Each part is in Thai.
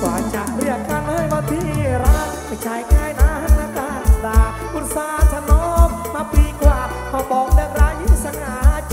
กว่าจะเรียกกันให้ว่าที่รักไม่ใช่ง่ายนะนัการดาคุณสาชนมมาปีกว่าเขาบอกเรื่ร้ายสังหาจ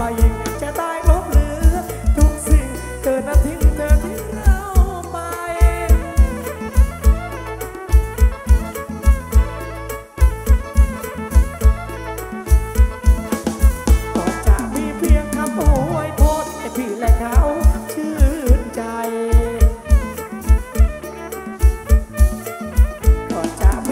buying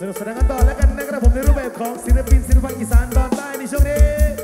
สนุกสนานกันต่อแล้วกันนะครับผมในรูปแบบของศิลปินศิลปะอีสานตอนใต้ในช่วงนี้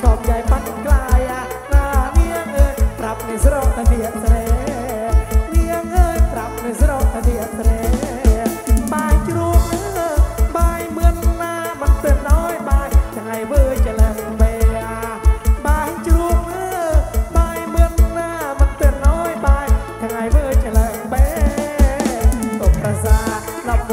ชอบยายปัดกล